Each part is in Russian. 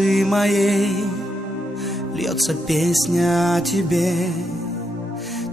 моей Льется песня о тебе.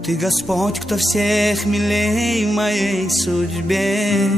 Ты Господь, кто всех милей в моей судьбе.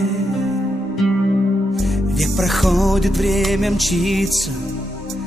Век проходит, время мчится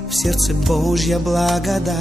В сердце Божья благодать.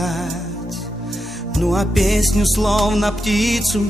Ну а песню словно птицу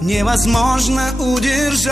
Невозможно удержать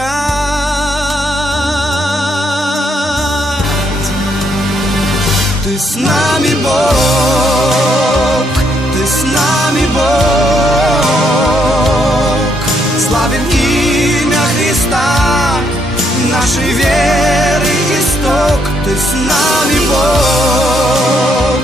Ты с нами, Бог,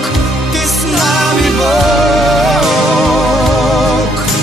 Ты с нами, Бог.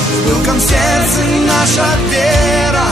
В пылком сердце наша вера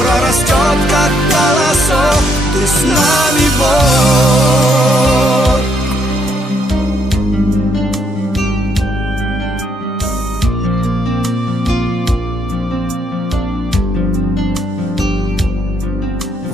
прорастет, как колосок. Ты с нами, Бог.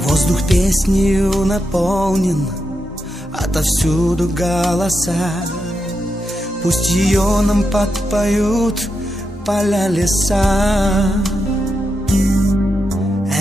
Воздух песнею наполнен, отовсюду голоса. Пусть ее нам подпоют поля леса.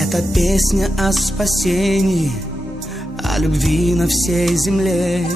Это песня о спасении, о любви на всей земле,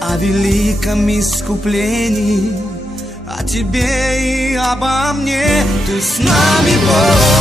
о великом искуплении, о тебе и обо мне. Ты с нами, Бог,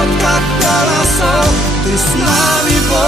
прорастет, как колосок. Ты с нами, Бог.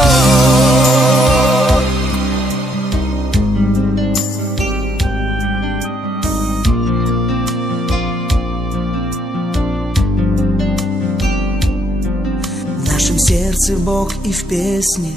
В нашем сердце Бог и в песне,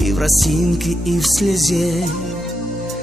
и в росинке, и в слезе.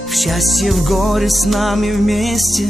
В счастье, в горе с нами вместе,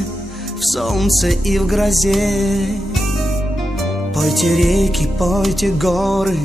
в солнце и в грозе. Пойте реки, пойте горы,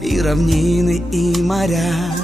и равнины, и моря.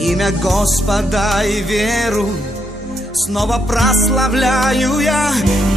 Имя Господа и веру снова прославляю я.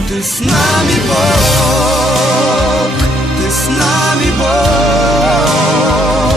Ты с нами, Бог, ты с нами, Бог.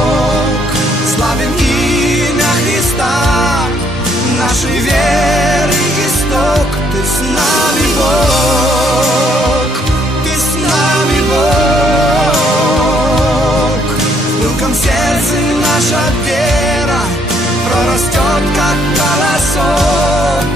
Прорастет, как колосок.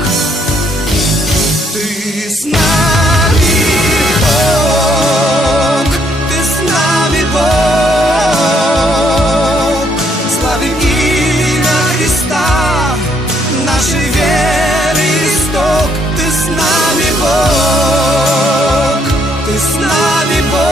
Ты с нами, Бог, ты с нами, Бог. Славим имя Христа, нашей веры исток. Ты с нами, Бог, ты с нами, Бог.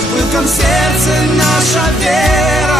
В пылком сердце наша вера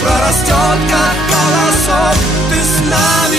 прорастет, как колосок. Ты с нами,